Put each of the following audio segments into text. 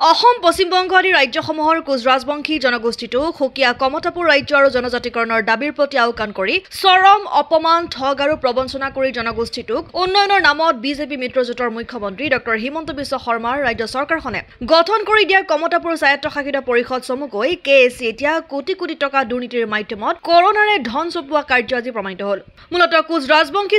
অসম পশ্চিমবংগ আদি ৰাজ্যসমূহৰ কোচ ৰাজবংশী জনগোষ্ঠীটোক সুকীয়া কমতাপুৰ ৰাজ্য আৰু জনজাতিকৰণৰ দাবীৰ প্ৰতি আওকাণ কৰি চৰম অপমান ঠগ আৰু প্ৰবঞ্চনা কৰি জনগোষ্ঠীটোক উন্নয়নৰ নামত বিজেপি মিত্ৰজোঁটৰ মুখ্যমন্ত্ৰী ডক্টৰ হিমন্ত বিশ্ব শৰ্মাৰ ৰাজ্য চৰকাৰখনে গঠন কৰি দিয়া কমতাপুৰ স্বায়ত্তশাসিত পৰিষদ চমুকৈ কে এ চি এতিয়া কোটি কোটি টকা দুৰ্নীতিৰ মাধ্যমত কৰোণাৰে ধন চপোৱা কাৰ্য আজি প্ৰমাণিত হ'ল। মূলতঃ কোচ ৰাজবংশী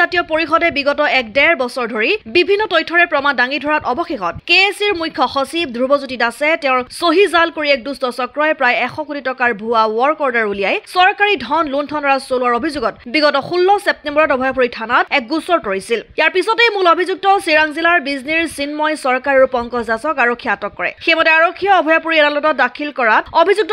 জাতীয় পৰিষদে বিগত এক ডেৰ বছৰ ধৰি বিভিন্ন তথ্যৰে প্ৰমাণ দাঙি ধৰাত অৱশেষত কে এ চিৰ মুখ্য সচিব ধ্ৰুৱজ্যোতি দাসে তেওঁৰ চহী জাল কৰি এক দুষ্ট চক্ৰই প্ৰায় এশ কোটি টকাৰ ভুৱা ৱৰ্ক অৰ্ডাৰ উলিয়াই চৰকাৰী ধন লুণ্ঠনৰাজ চলোৱাৰ অভিযোগত বিগত ষোল্ল ছেপ্টেম্বৰত অভয়পুৰী থানাত এক গোচৰ তৰিছিল। ইয়াৰ পিছতেই মূল অভিযুক্ত চিৰাং জিলাৰ বিজনীৰ চিন্ময় চৰকাৰ আৰু পংকজ দাসক আৰক্ষীয়ে আটক কৰে। সেইমতে আৰক্ষীয়ে অভয়পুৰী আদালতত দাখিল কৰাত অভিযুক্ত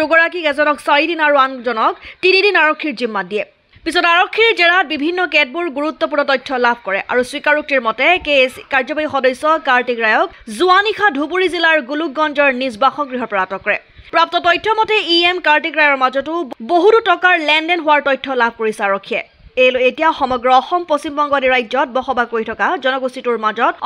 দুগৰাকীক এজনক চাৰিদিন আৰু আনজনক তিনিদিন আৰক্ষীৰ জিম্মাত দিয়ে। পিছত আৰক্ষীৰ জেৰাত বিভিন্ন কেতবোৰ গুৰুত্বপূৰ্ণ তথ্য লাভ কৰে আৰু স্বীকাৰোক্তিৰ মতে কে এছ কাৰ্যবাহী সদস্য কাৰ্তিক ৰায়ক যোৱা নিশা ধুবুৰী জিলাৰ গোলোকগঞ্জৰ নিজ বাসগৃহৰ পৰা আটক কৰে। প্ৰাপ্ত তথ্য মতে ই এম কাৰ্তিক ৰায়ৰ মাজতো বহুতো টকাৰ লেনদেন হোৱাৰ তথ্য লাভ কৰিছে আৰক্ষীয়ে। এই লৈ এতিয়া সমগ্ৰ অসম পশ্চিমবংগ আদি ৰাজ্যত বসবাস কৰি থকা জনগোষ্ঠীটোৰ মাজত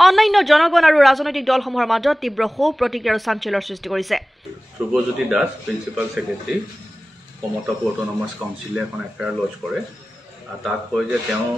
অন্যান্য জনগণ আৰু ৰাজনৈতিক দলসমূহৰ মাজত তীব্ৰ ক্ষোভ প্ৰতিক্ৰিয়া আৰু চাঞ্চল্যৰ সৃষ্টি কৰিছে। Dhrubajyoti Das principal secretary. Kamatapur autonomous কাউন্সিলে এখন এফ আই আৰ লজ কৰে। তাত কয় যে তেওঁ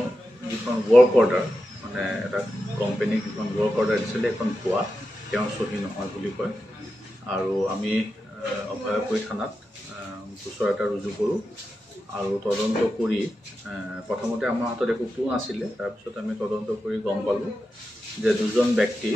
যিখন ৱৰ্ক অৰ্ডাৰ মানে এটা কোম্পেনীক যিখন ৱৰ্ক অৰ্ডাৰ দিছিলে সেইখন ভুৱা তেওঁ চহী নহয় বুলি কয়। আৰু আমি অভয়াপুৰী থানাত গোচৰ এটা ৰুজু কৰোঁ আৰু তদন্ত কৰি প্ৰথমতে আমাৰ হাতত একো ক্লু নাছিলে তাৰপিছত আমি তদন্ত কৰি গম পালোঁ যে দুজন ব্যক্তি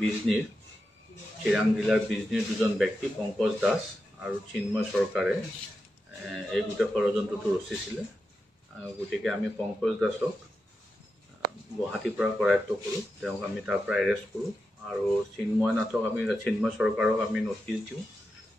বিজনীৰ চিৰাং জিলাৰ বিজনীৰ দুজন ব্যক্তি পংকজ দাস আৰু চিন্ময় চৰকাৰে এই গোটেই ষড়যন্ত্ৰটো ৰচিছিলে। গতিকে আমি পংকজ দাসক গুৱাহাটীৰ পৰা কৰায়ত্ব কৰোঁ তেওঁক আমি তাৰ পৰা এৰেষ্ট কৰোঁ। আৰু চিন্ময় নাথক আমি চিন্ময় চৰকাৰক আমি ন'টিচ দিওঁ।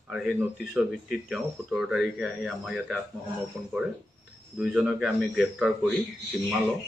আৰু সেই ন'টিচৰ ভিত্তিত তেওঁ সোতৰ তাৰিখে আহি আমাৰ ইয়াতে আত্মসমৰ্পণ কৰে। দুইজনকে আমি গ্ৰেপ্তাৰ কৰি জিম্মা লওঁ।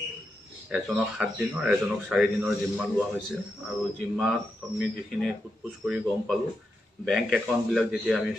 এজনক সাত দিনৰ এজনক চাৰি দিনৰ জিম্মা লোৱা হৈছে। আৰু জিম্মাত আমি যিখিনি সোধ পোছ কৰি গম পালোঁ বেংক একাউণ্টবিলাক যেতিয়া আমি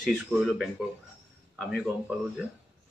চিজ কৰিলোঁ বেংকৰ পৰা আমি গম পালোঁ যে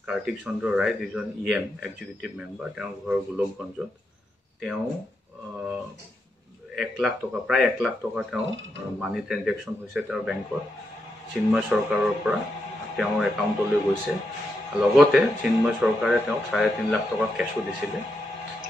কাৰ্তিক চন্দ্ৰ ৰায় যিজন ই এম এক্সিকিউটিভ মেম্বাৰ তেওঁৰ ঘৰ গোলকগঞ্জত তেওঁ এক লাখ টকা প্ৰায় এক লাখ টকা তেওঁ মানি ট্ৰেঞ্জেকশ্যন হৈছে তেওঁৰ বেংকত চিন্ময় চৰকাৰৰ পৰা তেওঁৰ একাউণ্টলৈ গৈছে। লগতে চিন্ময় চৰকাৰে তেওঁক চাৰে তিনি লাখ টকা কেছো দিছিলে।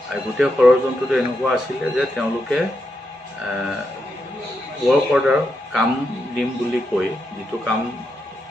আৰু গোটেই ষড়যন্ত্ৰটো এনেকুৱা আছিলে যে তেওঁলোকে ৱৰ্ক অৰ্ডাৰ কাম দিম বুলি কৈ যিটো কাম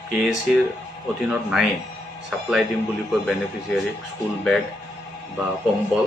কে এ চিৰ অধীনত নাই ছাপ্লাই দিম বুলি কৈ বেনিফিচিয়াৰীক স্কুল বেগ বা কম্বল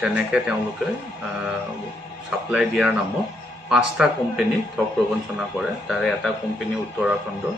তেনেকৈ তেওঁলোকে ছাপ্লাই দিয়াৰ নামত পাঁচটা কোম্পেনী ঠগ প্ৰবঞ্চনা কৰে। তাৰে এটা কোম্পেনী উত্তৰাখণ্ডৰ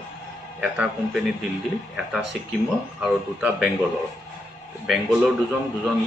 এটা কোম্পেনী দিল্লী এটা ছিকিমৰ আৰু দুটা বেংগলৰ। বেংগলৰ দুজন দুজন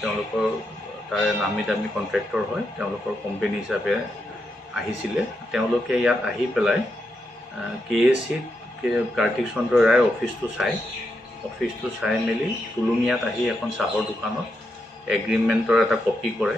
তেওঁলোকৰ তাৰে নামী দামী কণ্ট্ৰেক্টৰ হয়। তেওঁলোকৰ কোম্পেনী হিচাপে আহিছিলে তেওঁলোকে ইয়াত আহি পেলাই কে এ চিত কাৰ্তিক চন্দ্ৰ ৰায়ৰ অফিচটো চাই অফিচটো চাই মেলি তুলুঙীয়াত আহি এখন চাহৰ দোকানত এগ্ৰিমেণ্টৰ এটা কপি কৰে।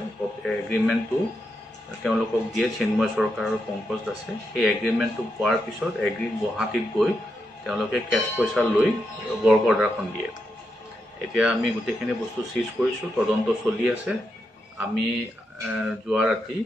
এগ্ৰিমেণ্টটো তেওঁলোকক দিয়ে চিন্ময় চৰকাৰ আৰু পংকজ দাসে। সেই এগ্ৰিমেণ্টটো পোৱাৰ পিছত এগ্ৰি গুৱাহাটীত গৈ তেওঁলোকে কেছ পইচা লৈ ৱৰ্ক অৰ্ডাৰখন দিয়ে। এতিয়া আমি গোটেইখিনি বস্তু চিজ কৰিছোঁ তদন্ত চলি আছে। আমি যোৱা ৰাতি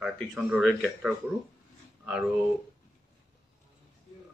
কাৰ্তিক চন্দ্ৰৰে গ্ৰেপ্তাৰ কৰোঁ। আৰু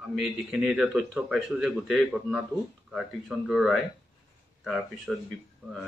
আমি যিখিনি এতিয়া তথ্য পাইছোঁ যে গোটেই ঘটনাটো কাৰ্তিক চন্দ্ৰ ৰায় তাৰপিছত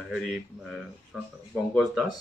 হেৰি পংকজ দাস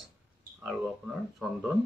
আৰু আপোনাৰ চন্দন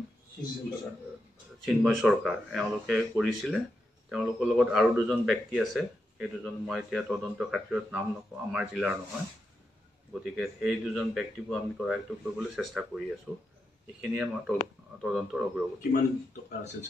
চিন্ময় চৰকাৰ এওঁলোকে কৰিছিলে। তেওঁলোকৰ লগত আৰু দুজন ব্যক্তি আছে সেই দুজন মই এতিয়া তদন্ত খাতিৰত নাম নকওঁ আমাৰ জিলাৰ নহয়। গতিকে সেই দুজন ব্যক্তিকো আমি কৰায়ত্ব কৰিবলৈ চেষ্টা কৰি আছোঁ। এইখিনিয়ে তদ- তদন্তৰ অগ্ৰগতি কিমান টকা আছিল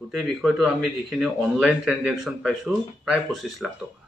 গোটেই বিষয়টো আমি যিখিনি অনলাইন ট্ৰেনজেকশ্যন পাইছোঁ প্ৰায় পঁচিছ লাখ টকা।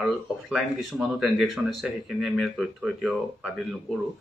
আৰু অফলাইন কিছুমানো ট্ৰেনজেকশ্যন আছে সেইখিনি আমি তথ্য এতিয়াও ফাদিল নকৰোঁ।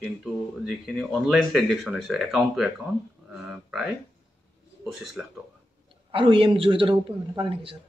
কিন্তু যিখিনি অনলাইন ট্ৰেনজেকশ্যন আছে একাউণ্ট টু একাউণ্ট প্ৰায় পঁচিছ লাখ টকা। আৰু ই এম জড়িত হ'ব পাৰে নেকি ছাৰ?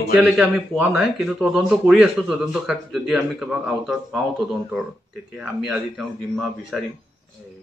এতিয়ালৈকে আমি পোৱা নাই কিন্তু তদন্ত কৰি আছোঁ। তদন্ত যদি আমি কাৰোবাক আওতাত পাওঁ তদন্তৰ তেতিয়া আমি আজি তেওঁক জিম্মা বিচাৰিম।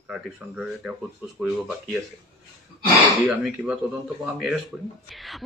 কাৰ্তিক চন্দ্ৰৰে তেওঁক সোধ পোছ কৰিব বাকী আছে। যদি আমি কিবা তদন্ত পাওঁ আমি এৰেষ্ট কৰিম।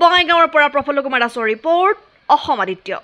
বঙাইগাঁৱৰ পৰা প্ৰফুল্ল কুমাৰ দাসৰ ৰিপৰ্ট অসম আদিত্য।